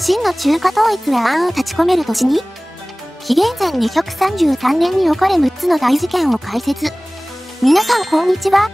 真の中華統一は暗を立ち込める年に紀元前233年に起こる6つの大事件を解説。皆さんこんにちは。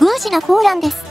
宮司のコーランです。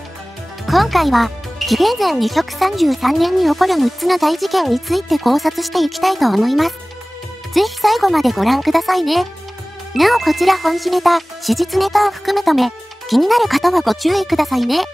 今回は、紀元前233年に起こる6つの大事件について考察していきたいと思います。ぜひ最後までご覧くださいね。なおこちら本誌ネタ、史実ネタを含むため、気になる方はご注意くださいね。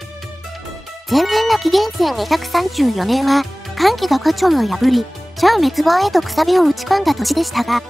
前年の紀元前234年は、寒気が胡蝶を破り、超滅亡へとくさびを打ち込んだ年でしたが、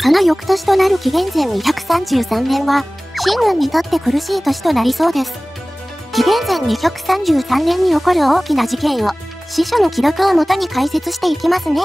その翌年となる紀元前233年は、新軍にとって苦しい年となりそうです。紀元前233年に起こる大きな事件を、司書の記録をもとに解説していきますね。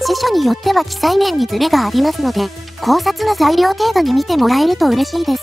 司書によっては記載面にズレがありますので、考察の材料程度に見てもらえると嬉しいです。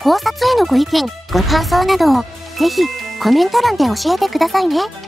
考察へのご意見、ご感想などを、ぜひ、コメント欄で教えてくださいね。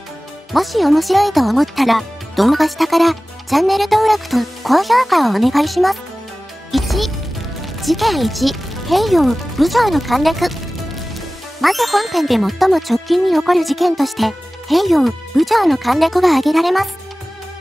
もし面白いと思ったら、動画下からチャンネル登録と高評価をお願いします。1、事件1、平洋、武将の陥落。まず本編で最も直近に起こる事件として、平洋、武将の陥落が挙げられます。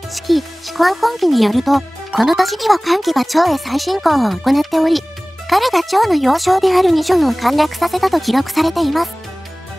四季、飛行本記によると、この年には寒気が蝶へ再進行を行っており、彼が蝶の幼少である2章を陥落させたと記録されています。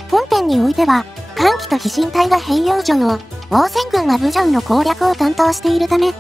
本編においては、寒気と飛信隊が平洋城を、王戦軍は武将の攻略を担当しているため、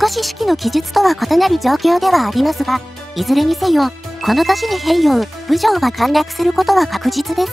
少し式の記述とは異なる状況ではありますが、いずれにせよ、この年に平洋、武将が陥落することは確実です。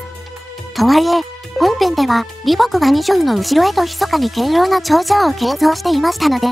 とはいえ、本編では、李牧が二条の後ろへと密かに堅牢な頂上を建造していましたので、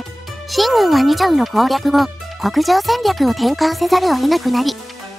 秦軍は二条の攻略後、国上戦略を転換せざるを得なくなり、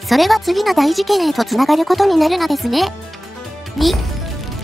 それが次の大事件へと繋がることになるのですね。2、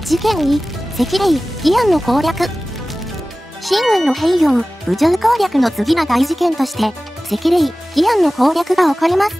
事件2、赤霊、義安の攻略。秦軍の平洋、武将攻略の次の大事件として、赤霊、義安の攻略が起こります。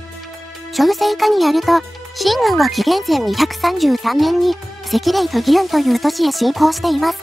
調整下にやると、秦軍は紀元前233年に赤霊とギアンという都市へ進行しています。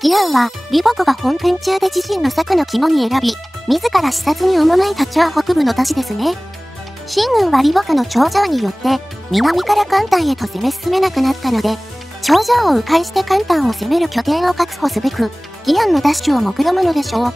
ギアンは、李牧が本編中で自身の策の肝に選び、自ら視察に赴いた超北部の都市ですね。秦軍は李牧の頂上によって、南から関丹へと攻め進めなくなったので、頂上を迂回して関丹を攻める拠点を確保すべく、ギアンのダッシュを目論むのでしょう。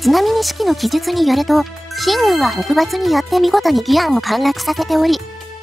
ちなみに式の記述によると、秦軍は北伐によって見事にギアンを陥落させており、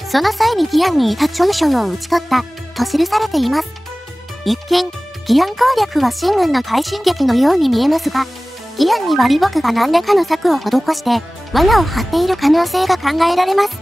その際にギアンにいた長将を討ち取ったと記されています。一見、ギアン攻略は秦軍の快進撃のように見えますが、ギアンには李牧が何らかの策を施して、罠を張っている可能性が考えられます。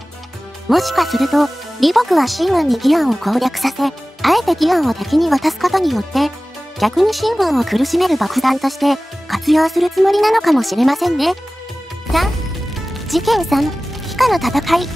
もしかすると、李牧は秦軍にギアンを攻略させ、あえてギアンを敵に渡すことによって、逆に秦軍を苦しめる爆弾として活用するつもりなのかもしれませんね。3. 事件3、非下の戦い。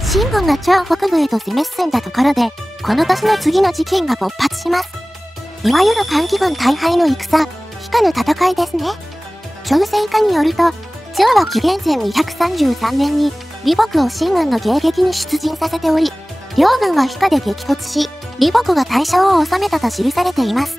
秦軍が超北部へと攻め進んだところで、この年の次の事件が勃発します。いわゆる寒気軍大敗の戦、非下の戦いですね。調整家によると、趙は紀元前233年に、李牧を秦軍の迎撃に出陣させており、両軍は非下で激突し、李牧が大将を収めたと記されています。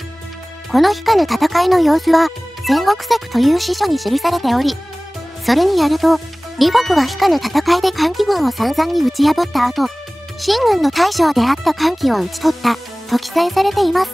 この非下の戦いの様子は、戦国策という史書に記されており、それによると、李牧は非下の戦いで寒気軍を散々に打ち破った後、秦軍の大将であった歓喜を討ち取った、と記載されています。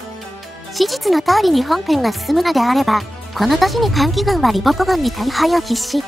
史実の通りに本編が進むのであれば、この年に歓喜軍は李牧軍に大敗を喫し、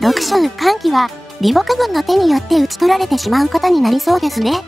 六将歓喜は李牧軍の手によって討ち取られてしまうことになりそうですね。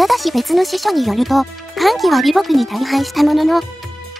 ただし別の司書によると、歓喜は李牧に大敗したものの、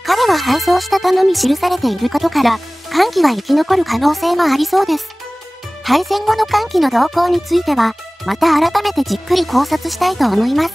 彼は敗走したとのみ記されていることから、歓喜は生き残る可能性もありそうです。敗戦後の歓喜の動向については、また改めてじっくり考察したいと思います。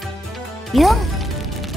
4、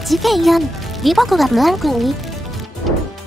事件4、李牧が武安君に。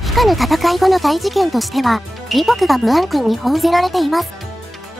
非下の戦い後の大事件としては、李牧が武安君に報じられています。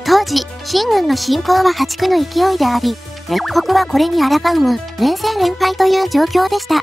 当時、秦軍の侵攻は破竹の勢いであり、列国はこれに抗うむ、連戦連敗という状況でした。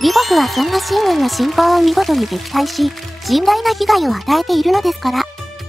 李牧はそんな秦軍の侵攻を見事に撃退し、甚大な被害を与えているのですから、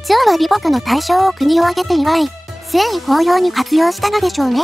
趙は李牧の大将を国を挙げて祝い、戦意高揚に活用したのでしょうね。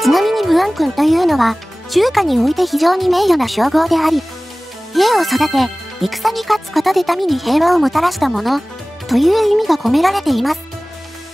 ちなみに武安君というのは、中華において非常に名誉な称号であり、兵を育て、戦に勝つことで民に平和をもたらしたもの、という意味が込められています。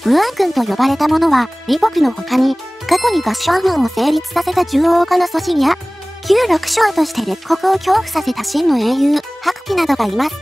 武安君と呼ばれた者は、李牧の他に、過去に合唱軍を成立させた中央家の祖神や、旧六将として列国を恐怖させた真の英雄、白騎などがいます。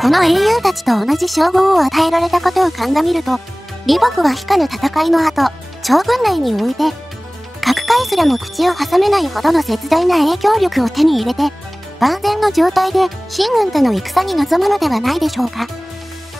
この英雄たちと同じ称号を与えられたことを鑑みると、李牧は非下の戦いの後、長軍内において、各界すらも口を挟めないほどの絶大な影響力を手に入れて、万全の状態で秦軍との戦に臨むのではないでしょうか。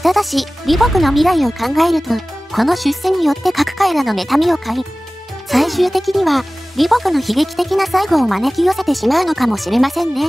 ただし、李牧の未来を考えると、この出世によって各界らの妬みを買い、最終的には、李牧の悲劇的な最後を招き寄せてしまうのかもしれませんね。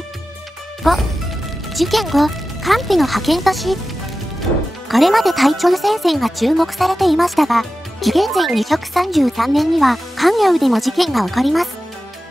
5. 事件後、官費の派遣とし、これまで隊長戦線が注目されていましたが、紀元前233年には、関陽でも事件が起こります。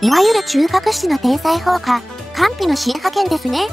いわゆる中核史の天才放火、官費の新派遣ですね。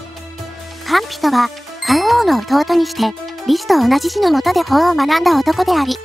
官費とは、漢王の弟にして、李氏と同じ師の下で法を学んだ男であり、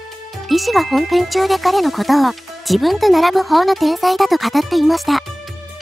李氏は本編中で彼のことを、自分と並ぶ法の天才だと語っていました。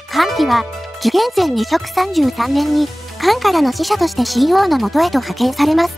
官費は、紀元前233年に、漢からの使者として神王の元へと派遣されます。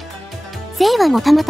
聖はもともと、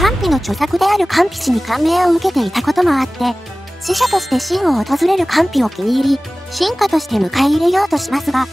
官費の著作である官費氏に感銘を受けていたこともあって、使者として真を訪れる官費を気に入り、進化として迎え入れようとしますが、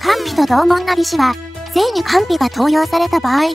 官費と同門の李氏は、聖に官費が登用された場合、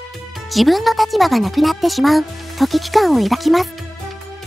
自分の立場がなくなってしまう、と危機感を抱きます。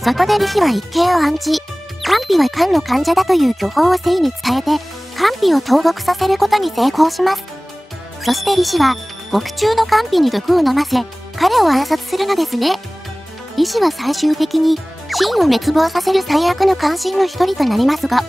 そこで李氏は一計を案じ、官費は官の患者だという巨峰を聖に伝えて、官費を投獄させることに成功します。そして李氏は、獄中の官費に毒を飲ませ、彼を暗殺するのですね。李氏は最終的に、真を滅亡させる最悪の関心の一人となりますが、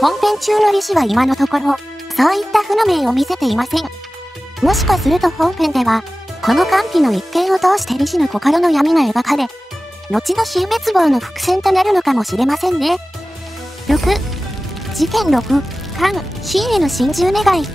本編中の李氏は今のところ、そういった負の面を見せていません。もしかすると本編では、この歓喜の一件を通して李氏の心の闇が描かれ、後の新滅亡の伏線となるのかもしれませんね。6、事件6、漢、秦への心中願い。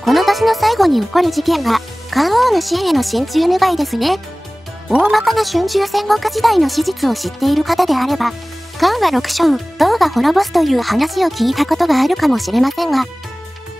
この年の最後に起こる事件が、漢王の秦への心中願いですね。大まかな春秋戦国時代の史実を知っている方であれば、漢は六章、銅が滅ぼすという話を聞いたことがあるかもしれませんが、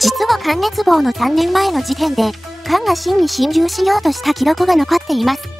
実は漢熱望の3年前の時点で、漢が真に侵入しようとした記録が残っています。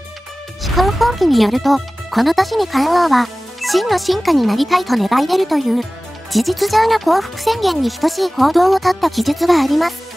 飛行放棄によると、この年に漢王は、真の進化になりたいと願い出るという、事実上の幸福宣言に等しい行動をとった記述があります。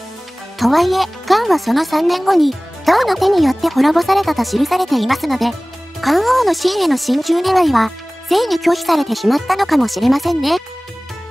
とはいえ、漢はその3年後に、銅の手によって滅ぼされたと記されていますので、漢王の真への進駐願いは、生に拒否されてしまったのかもしれませんね。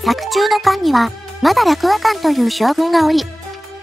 作中の漢には、まだ楽和漢という将軍がおり、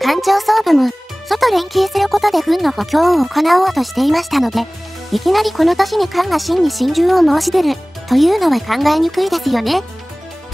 官庁総部も、外連携することで軍の補強を行おうとしていましたので、いきなりこの年に漢が真に侵入を申し出る、というのは考えにくいですよね。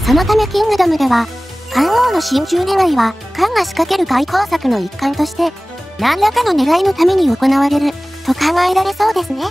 そのためキングダムでは、漢王の侵入願いは、漢が仕掛ける外交策の一環として、何らかの狙いのために行われる、と考えられそうですね。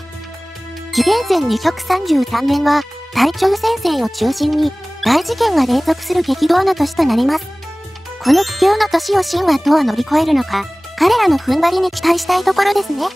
紀元前233年は、隊長戦線を中心に、大事件が連続する激動の年となります。この苦境の年を神はどう乗り越えるのか、彼らの踏ん張りに期待したいところですね。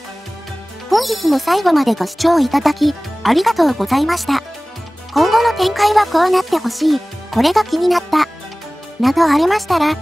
本日も最後までご視聴いただき、ありがとうございました。今後の展開はこうなってほしい、これが気になった、などありましたら、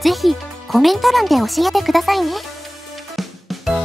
ぜひ、コメント欄で教えてくださいね。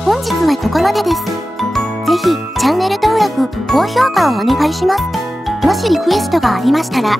本日はここまでです。ぜひ、チャンネル登録、高評価をお願いします。もしリクエストがありましたら、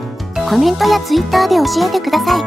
コメントや Twitter で教えてください。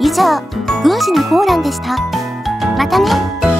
以上、軍師のコーランでした。またね。